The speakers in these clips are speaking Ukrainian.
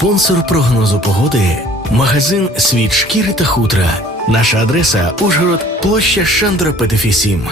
Спонсор прогнозу погоди магазин Світ шкіри та хутра. Наша адреса Ужгород, площа Шандра Петефі 7.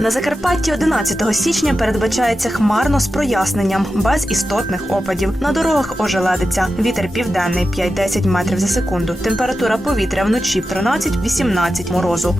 На Закарпатті 11 січня передбачається хмарно з проясненням, без істотних опадів. На дорогах ожеледиться. Вітер південний 5-10 метрів за секунду. Температура повітря вночі 13-18 морозу.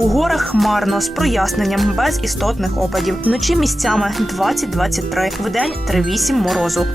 У горах хмарно з проясненням без істотних опадів. Вночі місцями 20-23, вдень 3-8 морозу.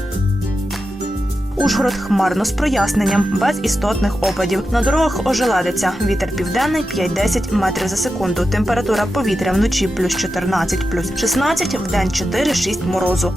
Ужгород хмарно з проясненням, без істотних опадів. На дорогах ожеледиться. Вітер південний 5-10 метрів за секунду. Температура повітря вночі плюс 14, плюс 16, вдень 4-6 морозу.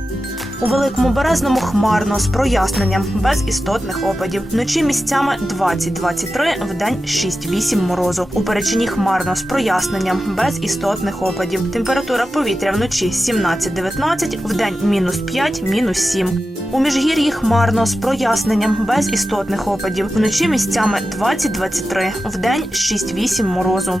У великому березному хмарно з проясненням, без істотних опадів. Вночі місцями 20-23, вдень 6-8 морозу. У перечині хмарно з проясненням, без істотних опадів. Температура повітря вночі 17-19, вдень мінус 5, мінус 7. У міжгір'ї хмарно з проясненням, без істотних опадів. Вночі місцями 20-23, вдень 6-8 морозу.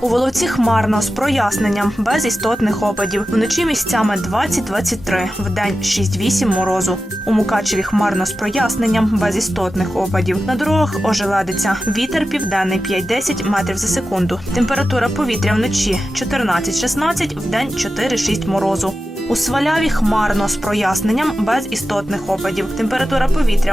У Воловці хмарно з проясненням, без істотних опадів. Вночі місцями 20-23, вдень 6-8 морозу. У Мукачеві хмарно з проясненням, без істотних опадів. На дорогах ожеледиться. Вітер південний 5-10 метрів за секунду. Температура повітря вночі 14-16, вдень 4-6 морозу. У Сваляві хмарно з проясненням, без істотних опадів. Температура повітря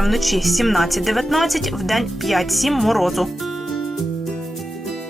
вночі 17-19, вдень 5-7 морозу.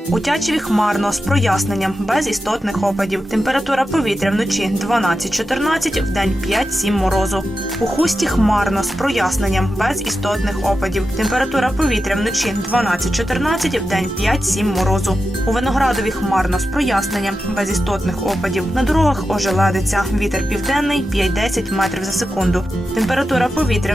У Тячеві хмарно з проясненням, без істотних опадів. Температура повітря вночі 12-14, вдень 5-7 морозу. У Хусті хмарно з проясненням, без істотних опадів. Температура повітря вночі 12-14, вдень 5-7 морозу. У Виноградові хмарно з проясненням, без істотних опадів. На дорогах ожеледиться. Вітер південний 5-10 метрів за секунду. Температура повітря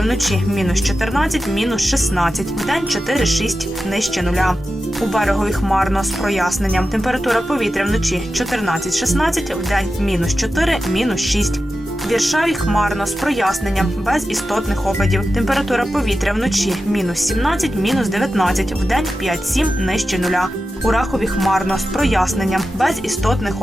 вночі мінус 14, мінус 16, вдень 4-6 нижче нуля. У берегові хмарно з проясненням. Температура повітря вночі 14-16, вдень мінус 4, мінус 6. В Віршаві хмарно з проясненням, без істотних опадів. Температура повітря вночі мінус 17, мінус 19, вдень 5-7 нижче нуля. У Рахові хмарно з проясненням, без істотних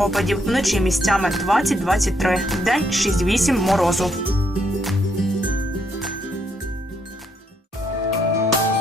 опадів. Вночі місцями 20-23, вдень 6-8 морозу.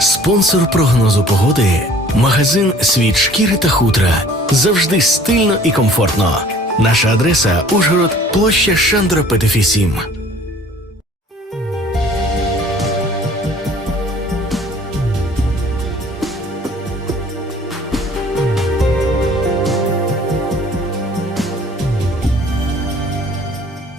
Спонсор прогнозу погоди магазин Світ шкіри та хутра. Завжди стильно і комфортно. Наша адреса Ужгород, площа Шандра Петефі 7.